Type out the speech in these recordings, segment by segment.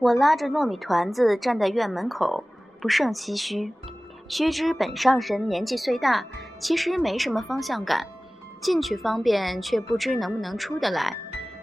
我拉着糯米团子站在院门口，不胜唏嘘。须知本上神年纪虽大，其实没什么方向感，进去方便，却不知能不能出得来，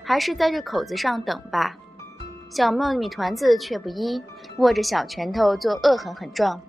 还是在这口子上等吧。小糯米团子却不依，握着小拳头做恶狠狠状：“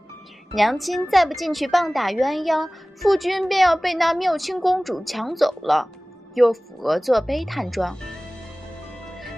娘亲再不进去棒打鸳鸯，父君便要被那妙清公主抢走了。”又抚额做悲叹状。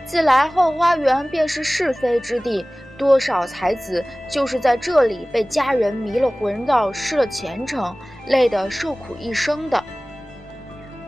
自来后花园便是是非之地，多少才子就是在这里被家人迷了魂道、失了前程，累得受苦一生的。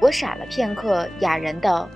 我傻了片刻，哑然道：“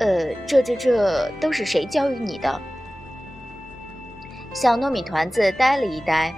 呃，这、这、这都是谁教育你的？”小糯米团子呆了一呆。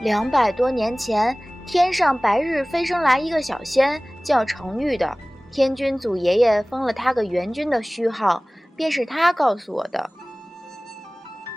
两百多年前，天上白日飞升来一个小仙，叫程昱的，天君祖爷爷封了他个元君的虚号。便是他告诉我的。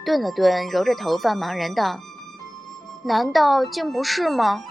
顿了顿，揉着头发，茫然道：“难道竟不是吗？”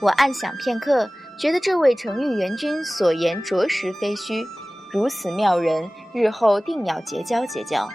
我暗想片刻，觉得这位成玉元君所言着实非虚，如此妙人，日后定要结交结交。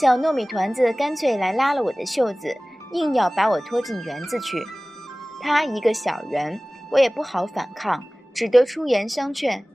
小糯米团子干脆来拉了我的袖子，硬要把我拖进园子去。他一个小人，我也不好反抗，只得出言相劝。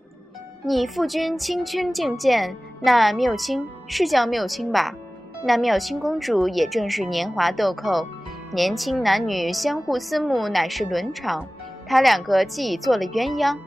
你父君清君敬见，那缪清是叫缪清吧？那缪清公主也正是年华豆蔻，年轻男女相互思慕，乃是伦常。他两个既已做了鸳鸯，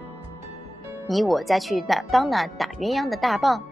你我再去打当那打鸳鸯的大棒，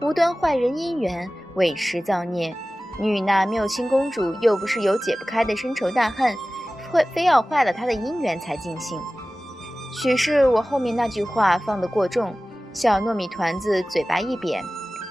无端坏人姻缘，为师造孽。你与那缪清公主又不是有解不开的深仇大恨，会非要坏了他的姻缘才尽兴。许是我后面那句话放得过重。小糯米团子嘴巴一扁，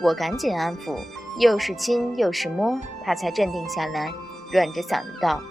我赶紧安抚，又是亲又是摸，他才镇定下来，软着嗓子道：“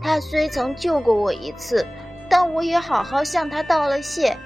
他虽曾救过我一次，但我也好好向他道了谢，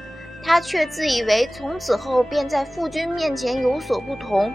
他却自以为从此后便在父君面前有所不同。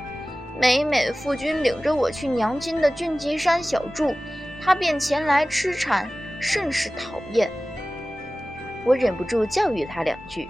每每父君领着我去娘亲的俊吉山小住，他便前来痴缠，甚是讨厌。我忍不住教育他两句。”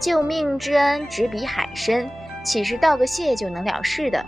救命之恩只比海深，岂是道个谢就能了事的？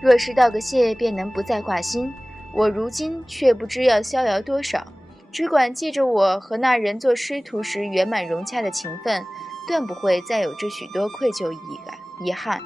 若是道个谢便能不再挂心，我如今却不知要逍遥多少，只管记着我和那人做师徒时圆满融洽的情分，断不会再有这许多愧疚遗感遗憾。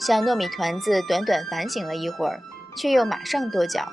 小糯米团子短短反省了一会儿，却又马上跺脚：“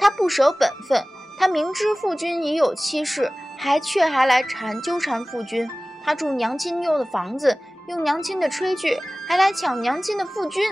他不守本分，他明知父君已有妻室。”还却还来缠纠缠父君，他住娘亲用的房子，用娘亲的炊具，还来抢娘亲的父君。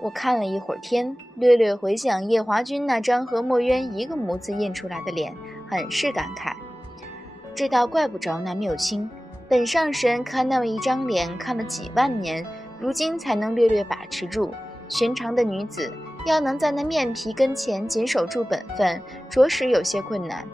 我看了一会儿天，略略回想叶华君那张和墨渊一个模子印出来的脸，很是感慨。这倒怪不着那缪清，本上神看那么一张脸看了几万年，如今才能略略把持住。寻常的女子要能在那面皮跟前紧守住本分，着实有些困难。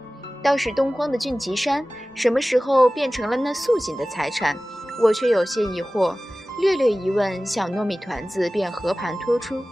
倒是东荒的俊吉山，什么时候变成了那素锦的财产？我却有些疑惑，略略一问，小糯米团子便和盘托出。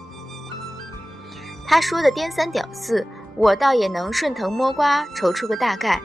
他说的颠三倒四，我倒也能顺藤摸瓜瞅出个大概。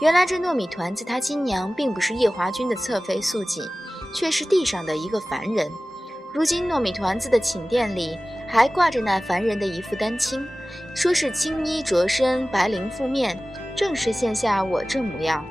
原来这糯米团子他亲娘并不是叶华君的侧妃素锦，却是地上的一个凡人。如今糯米团子的寝殿里还挂着那凡人的一副丹青，说是青衣着身，白绫覆面。正是现下我这模样，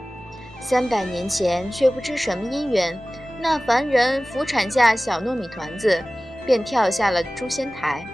三百年前却不知什么因缘，那凡人扶产下小糯米团子，便跳下了诛仙台。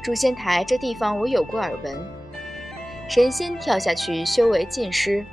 诛仙台这地方我有过耳闻，神仙跳下去修为尽失，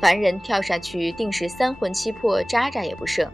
凡人跳下去定是三魂七魄渣渣也不剩。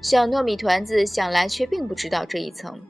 小糯米团子想来却并不知道这一层。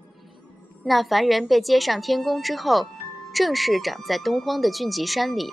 那凡人被接上天宫之后，正是长在东荒的俊极山里。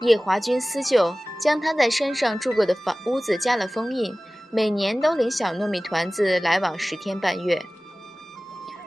叶华君思旧，将他在山上住过的房屋子加了封印，每年都领小糯米团子来往十天半月。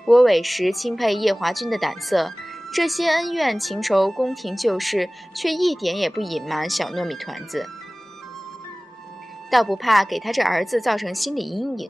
我委实钦佩叶华君的胆色，这些恩怨情仇、宫廷旧事，却一点也不隐瞒小糯米团子，倒不怕给他这儿子造成心理阴影。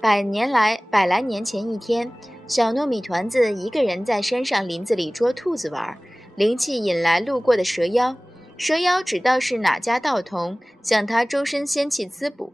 百年来，百来年前一天，小糯米团子一个人在山上林子里捉兔子玩。灵气引来路过的蛇妖，蛇妖知道是哪家道童，向他周身仙气滋补。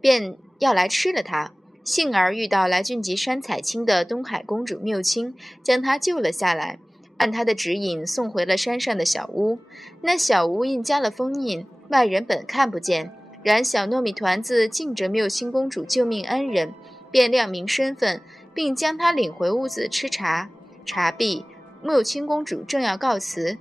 便要来吃了他。幸而遇到来俊吉山采青的东海公主缪青，将他救了下来，按他的指引送回了山上的小屋。那小屋印加了封印，外人本看不见。然小糯米团子敬着缪青公主救命恩人，便亮明身份，并将她领回屋子吃茶。茶毕，缪青公主正要告辞，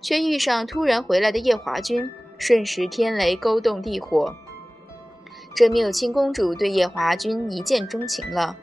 却遇上突然回来的夜华君，瞬时天雷勾动地火。这缪青公主对夜华君一见钟情了，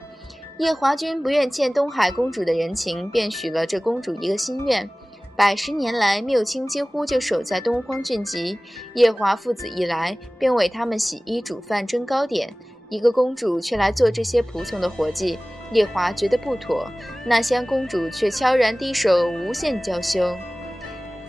夜华君不愿欠东海公主的人情，便许了这公主一个心愿。百十年来，缪青几乎就守在东荒俊集。夜华父子一来，便为他们洗衣煮饭蒸糕点。一个公主却来做这些仆从的活计，夜华觉得不妥。那香公主却悄然低首，无限娇羞。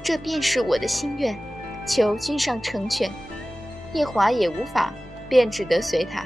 这便是我的心愿，求君上成全。夜华也无法。便只得随他。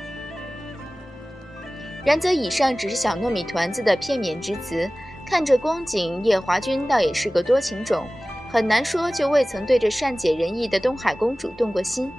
然则以上只是小糯米团子的片面之词，看着光景，夜华君倒也是个多情种，很难说就未曾对这善解人意的东海公主动过心。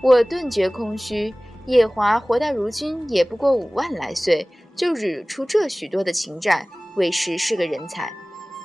我顿觉空虚。夜华活到如今也不过五万来岁，就惹出这许多的情债，委实是个人才。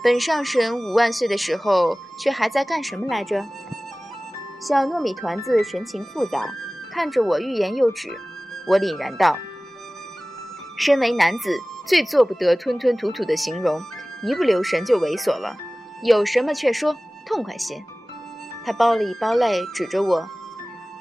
本上神五万岁的时候，却还在干什么来着？小糯米团子神情复杂。看着我欲言又止，我凛然道：“身为男子，最做不得吞吞吐吐的形容，一不留神就猥琐了。有什么却说，痛快些。”他包了一包泪，指着我：“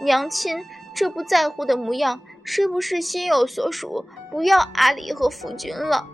娘亲，这不在乎的模样，是不是心有所属，不要阿离和夫君了？”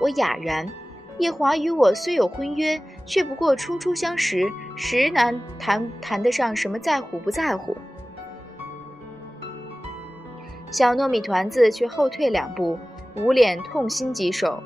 我哑然。夜华与我虽有婚约，却不过初初相识，实难谈谈得上什么在乎不在乎。小糯米团子却后退两步，捂脸痛心疾首：“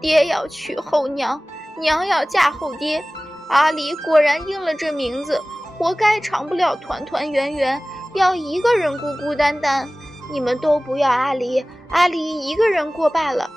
爹要娶后娘，娘要嫁后爹。阿离果然应了这名字，活该长不了团团圆圆，要一个人孤孤单单。你们都不要阿离，阿离一个人过罢了。”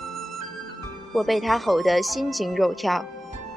我被他吼得心惊肉跳。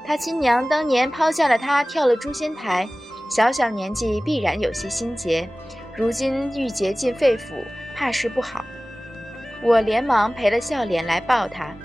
他亲娘当年抛下了他，跳了诛仙台，小小年纪必然有些心结，如今郁结进肺腑。怕是不好，我连忙赔了笑脸来抱他。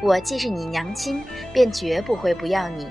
我既是你娘亲，便绝不会不要你。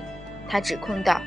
他指控道：“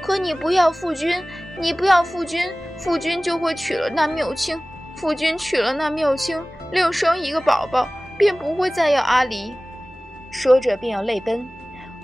可你不要父君，你不要父君，父君就会娶了那缪青。父君娶了那缪青，另生一个宝宝，便不会再要阿离。”说着便要泪奔。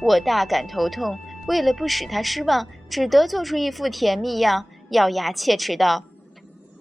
我大感头痛，为了不使他失望，只得做出一副甜蜜样，咬牙切齿道。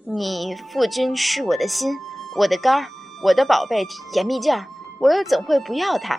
你父君是我的心，我的肝儿，我的宝贝甜蜜劲儿，我又怎会不要他？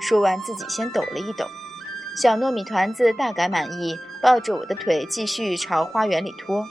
说完，自己先抖了一抖。小糯米团子大感满意，抱着我的腿继续朝花园里拖。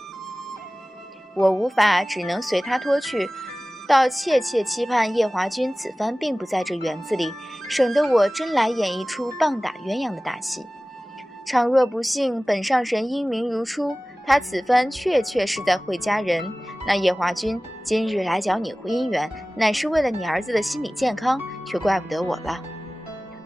我无法，只能随他拖去，倒切切期盼叶华君此番并不在这园子里，省得我真来演一出棒打鸳鸯的大戏。倘若不幸本上神英明如初。他此番确确是在会佳人。那叶华君今日来搅你姻缘，乃是为了你儿子的心理健康，却怪不得我了。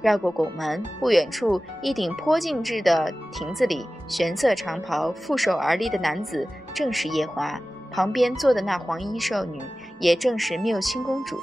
绕过拱门，不远处一顶颇静致的亭子里，玄色长袍、负手而立的男子正是叶华，旁边坐的那黄衣少女也正是缪青公主。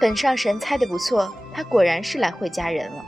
本上神猜的不错，她果然是来会家人了。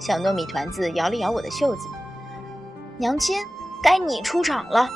小糯米团子摇了摇我的袖子。娘亲，该你出场了。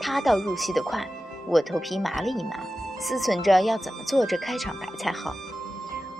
他倒入戏的快，我头皮麻了一麻，思忖着要怎么做这开场白才好。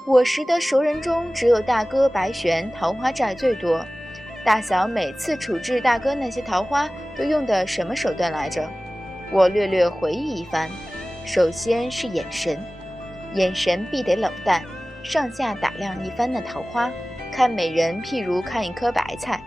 我识得熟人中，只有大哥白玄桃花债最多。大嫂每次处置大哥那些桃花，都用的什么手段来着？我略略回忆一番，首先是眼神，眼神必得冷淡，上下打量一番那桃花，看美人譬如看一颗白菜。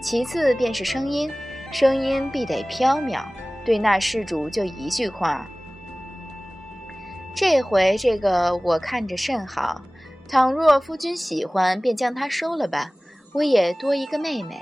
其次便是声音，声音必得飘渺。对那事主就一句话。这回这个我看着甚好，倘若夫君喜欢，便将他收了吧，我也多一个妹妹。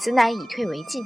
此乃以退为进。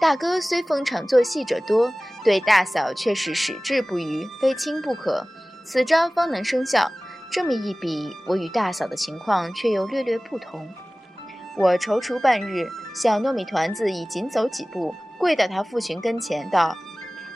大哥虽逢场作戏者多，对大嫂却是矢志不渝，非亲不可。此招方能生效。这么一比，我与大嫂的情况却又略略不同。我踌躇半日，小糯米团子已紧走几步，跪到他父亲跟前道：“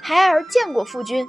孩儿见过夫君。”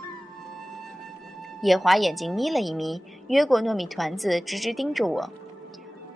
夜华眼睛眯了一眯，越过糯米团子，直直盯着我。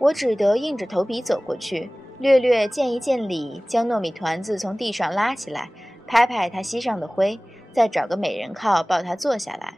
我只得硬着头皮走过去，略略见一见礼，将糯米团子从地上拉起来，拍拍他膝上的灰，再找个美人靠抱他坐下来。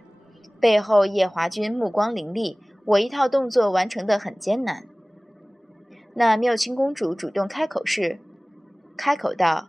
背后夜华君目光凌厉，我一套动作完成的很艰难。那妙清公主主动开口是，开口道：“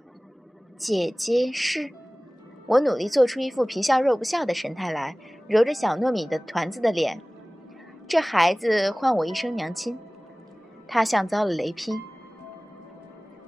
姐姐是。”我努力做出一副皮笑肉不笑的神态来，揉着小糯米的团子的脸。这孩子唤我一声娘亲。他像遭了雷劈，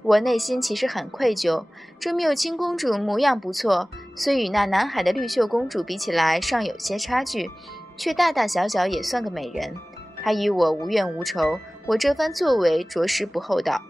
我内心其实很愧疚。这缪清公主模样不错，虽与那南海的绿袖公主比起来尚有些差距，却大大小小也算个美人。她与我无怨无仇，我这番作为着实不厚道。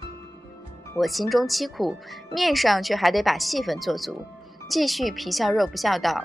我心中凄苦，面上却还得把戏份做足，继续皮笑肉不笑道：“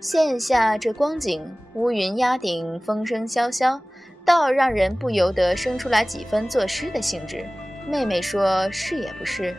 现下这光景，乌云压顶，风声萧萧。”倒让人不由得生出来几分作诗的兴致。妹妹说：“是也不是。”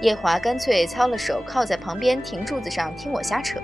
夜华干脆操了手，靠在旁边亭柱子上听我瞎扯。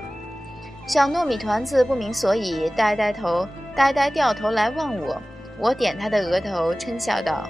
小糯米团子不明所以，呆呆头，呆呆掉头来望我。我点他的额头，嗔笑道：“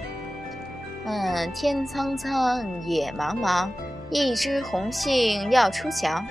嗯，天苍苍，野茫茫，一枝红杏要出墙。”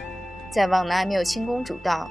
再望那缪清公主道：“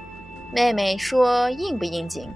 妹妹说应不应景？”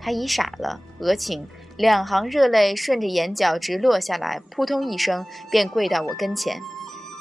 他已傻了，额请两行热泪顺着眼角直落下来，扑通一声便跪到我跟前。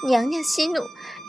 娘娘息怒，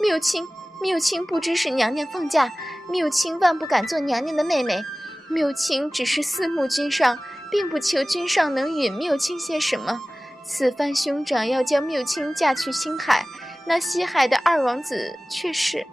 缪清，缪清不知是娘娘放假，缪清万不敢做娘娘的妹妹。缪清只是思慕君上，并不求君上能允缪清些什么。此番兄长要将缪清嫁去星海，那西海的二王子却是，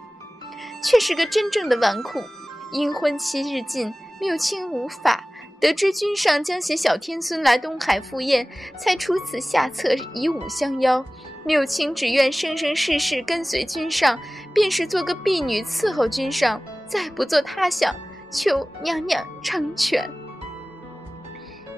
却是个真正的纨绔。因婚期日近，缪清无法。得知君上将携小天孙来东海赴宴，才出此下策以武相邀。缪清只愿生生世世跟随君上，便是做个婢女伺候君上，再不做他想。求娘娘成全。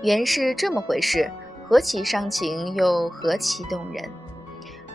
原是这么回事，何其伤情，又何其动人。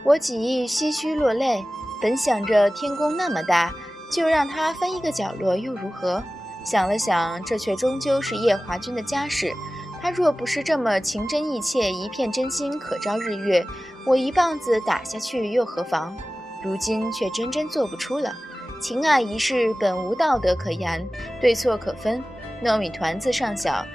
我几意唏嘘落泪。本想着天宫那么大，就让他分一个角落又如何？想了想，这却终究是叶华君的家事。他若不是这么情真意切，一片真心可昭日月，我一棒子打下去又何妨？如今却真真做不出了。情爱一事本无道德可言，对错可分。糯米团子尚小，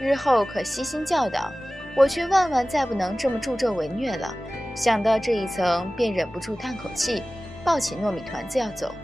日后可悉心教导。我却万万再不能这么助纣为虐了。想到这一层，便忍不住叹口气，抱起糯米团子要走。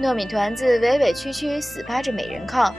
糯米团子委委屈屈，死扒着美人靠。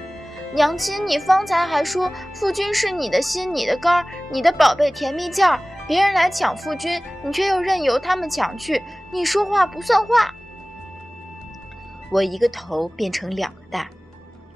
娘亲，你方才还说夫君是你的心、你的肝儿、你的宝贝甜蜜件儿，别人来抢夫君，你却又任由他们抢去，你说话不算话。我一个头变成两个大。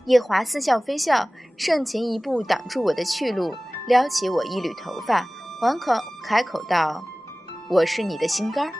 夜华似笑非笑，上前一步挡住我的去路，撩起我一缕头发，缓口开口道：“我是你的心肝儿。”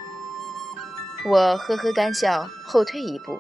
我呵呵干笑，后退一步。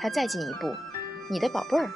他再进一步，你的宝贝儿。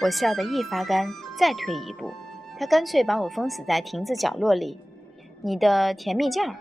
我笑得一发干，再退一步，他干脆把我封死在亭子角落里。你的甜蜜劲儿，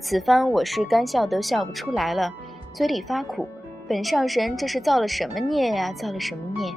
此番我是干笑都笑不出来了，嘴里发苦。本上神这是造了什么孽呀？造了什么孽？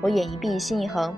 我眼一闭，心一横。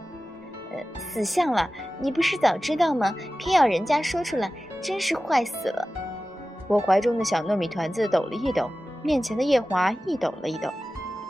死相了！你不是早知道吗？偏要人家说出来，真是坏死了。我怀中的小糯米团子抖了一抖，面前的夜华一抖了一抖。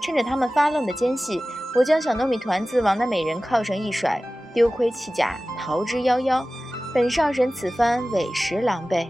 趁着他们发愣的间隙，我将小糯米团子往那美人靠上一甩，丢盔弃甲，逃之夭夭。本上神此番委实狼狈。